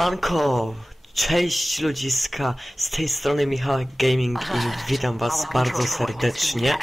Siemanko! Cześć ludziska! Z tej strony Michał Gaming i witam was bardzo serdecznie.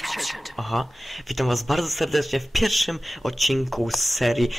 Aha, witam was bardzo serdecznie w pierwszym odcinku z serii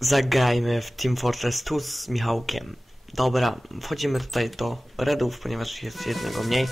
Zagrajmy w Team Fortress 2 z Michałkiem. Dobra, wchodzimy tutaj do redów, ponieważ jest jednego mniej.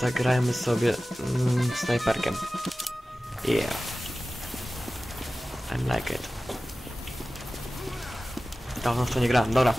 Zagrajmy sobie mm, snajperkiem. Yeah. I like it. Dawno w to nie grałem, dobra.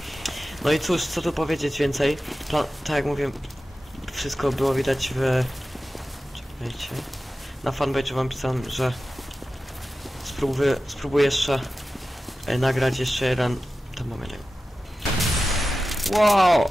No i cóż, co tu powiedzieć więcej? Plan tak jak mówię, wszystko było widać w... Czekajcie. Na fanpage wam pisałem, że spróbuję, spróbuję jeszcze e, nagrać jeszcze jeden... Tam mamy nie. Wow!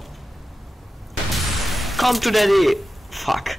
Come to daddy! Fuck.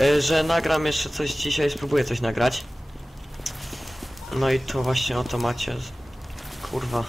E, że nagram jeszcze coś dzisiaj, spróbuję coś nagrać. No i to właśnie o to macie. Kurwa.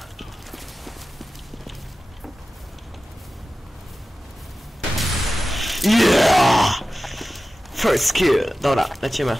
First kill. Dobra, lecimy.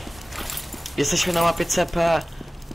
Jesteśmy na mapie CP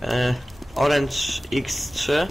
e, Orange X3.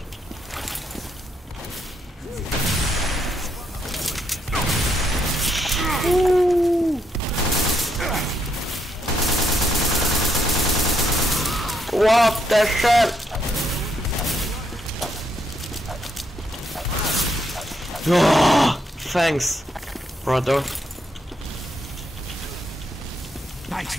Uuu. What the hell? Oh, thanks, brother.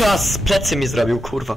Teraz plecy mi zrobił, kurwa.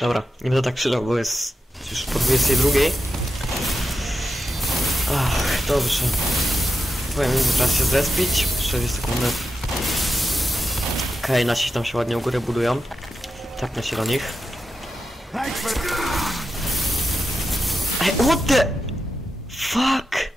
Dobra, nie będę tak krzyczał, bo jest już po 22. Ach, dobrze. Powiem że czas się zrespić. 40 sekundy. Okej, nasi tam się ładnie u góry budują. Tapnę się do nich. Ej, what the... Fuck!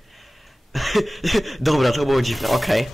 Dobra, to było dziwne, okej.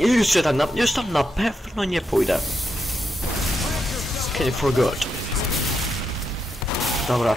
Już się tam na, już tam na pewno nie pójdę. You forgot? Dobra.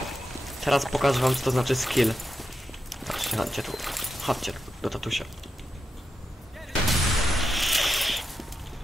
Teraz pokażę wam co to znaczy skill. Patrzcie, chodźcie tu. Chodźcie tu, do tatusia.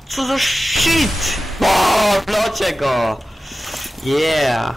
Co za shit! O, w locie go! Yeah!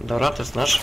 Dobra, to jest nasz.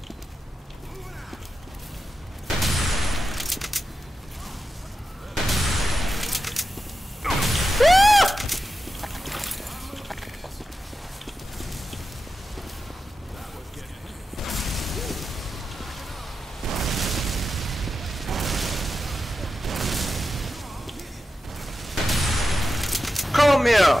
Here!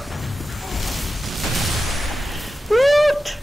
What?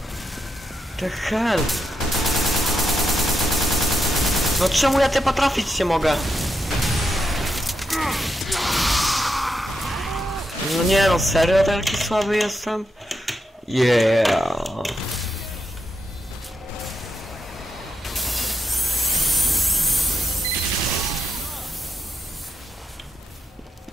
The hell? No czemu ja te potrafić nie mogę? No nie no, serio taki słaby jestem? Yeah.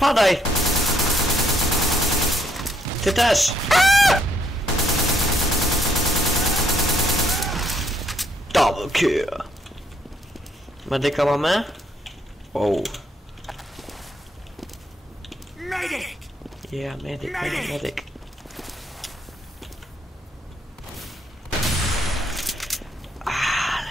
Spadaj! Ty też! Double kill! Medyka mamy? Wow. Medic! Yeah, medyk, medyk, medyk.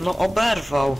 No oberwał.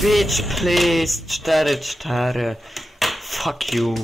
Bitch, please. 4-4. Fuck you.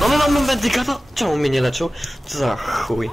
No, no, no, czemu mnie nie leczył? Co za chuj.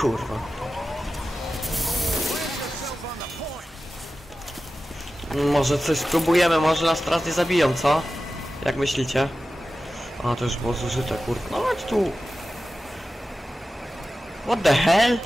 Kurwa. Może coś spróbujemy, może nas teraz nie zabiją, co? Jak myślicie? A, to już było zużyte, kurwa. No chodź tu. What the hell?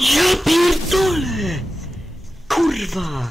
Ja pierdolę! Kurwa!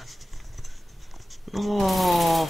No.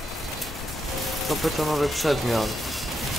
To betonowy przedmiot.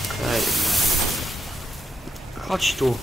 Okej. Chodź tu.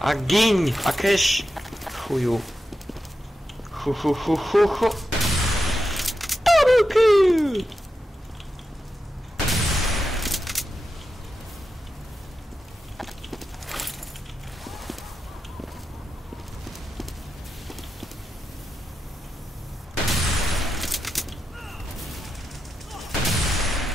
A gin! A kysz! Chuju. Hu hu hu hu hu. Double!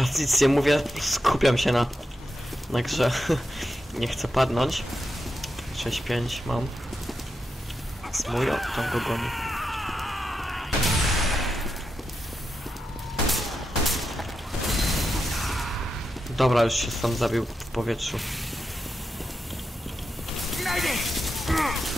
Teraz nic nie mówię, skupiam się na, na grze. nie chcę padnąć. 6-5 mam. Z mój, tam go goni. Dobra, już się sam zabił w powietrzu.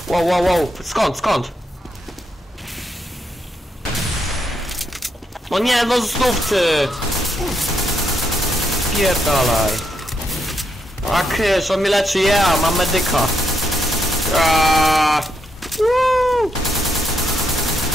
Wow, wow, wow, skąd, skąd? No nie, no znów ty! Pierdalaj. A krysz, on mnie leczy, ja, mam medyka. Aaaa.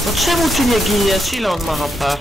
No czemu ty nie giniesz? Ile on ma HP?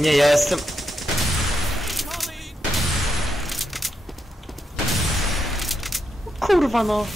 Nie, ja jestem... Kurwa no.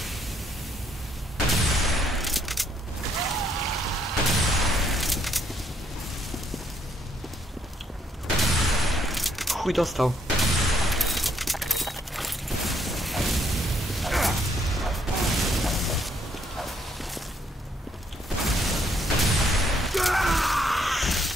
Chuj dostał.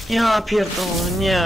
Ja pierdolę, nie.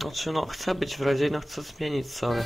Znaczy no, chcę być w Radzie, no chcę zmienić sobie.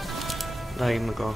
Dajmy go.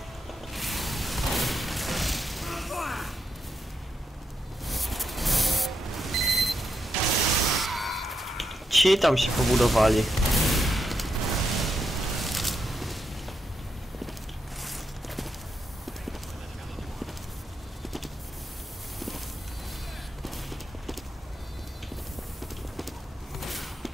Ci tam się pobudowali.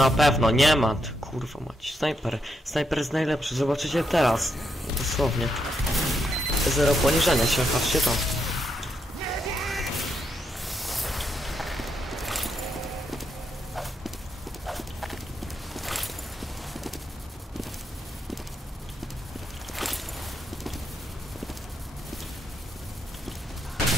Na pewno nie ma. Kurwa mać. Snajper. Snajper jest najlepszy. Zobaczycie teraz. Dosłownie. Zero poniżenia się. Patrzcie to.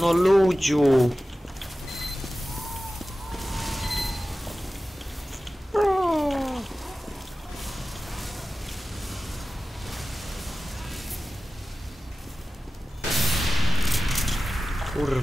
No ludziu.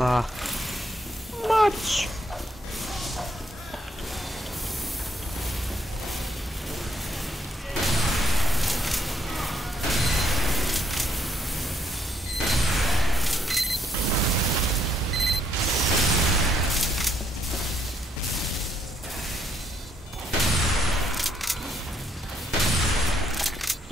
Kurwa.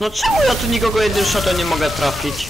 No czemu ja tu nikogo jednym shotem nie mogę trafić?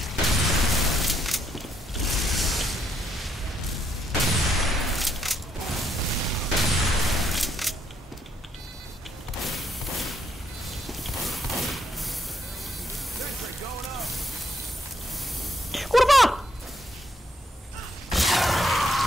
Kurwa!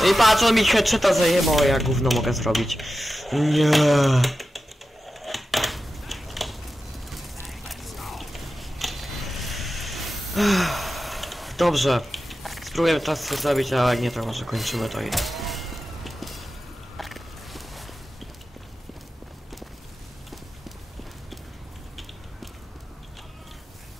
No I patrz, on mi headshotta zajebał, ja gówno mogę zrobić. Nie. Dobrze. Spróbujemy teraz coś zrobić, a nie to może kończymy to i...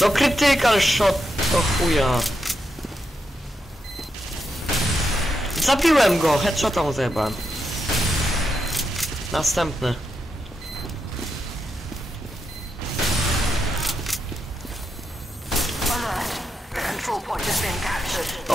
No shot, to chuja. Zabiłem go, headshota mu zjebałem. Następny.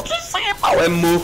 Przecież zajebałem mu.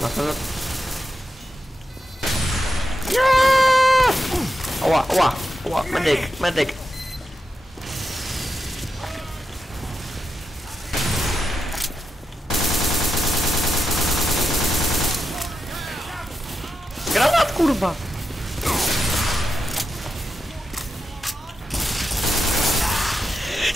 Na pewno... Nie! Ła, ła, ła, medyk, medyk. Kurwa!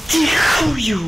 Ty chuju!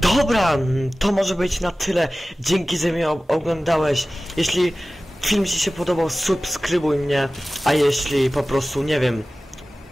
Dobra, to może być na tyle. Dzięki, że mnie oglądałeś. Jeśli film Ci się podobał, subskrybuj mnie. A jeśli po prostu, nie wiem,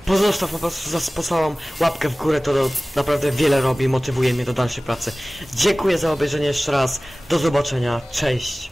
pozostaw po prostu za sposobą łapkę w górę, to naprawdę wiele robi, motywuje mnie do dalszej pracy. Dziękuję za obejrzenie jeszcze raz. Do zobaczenia. Cześć.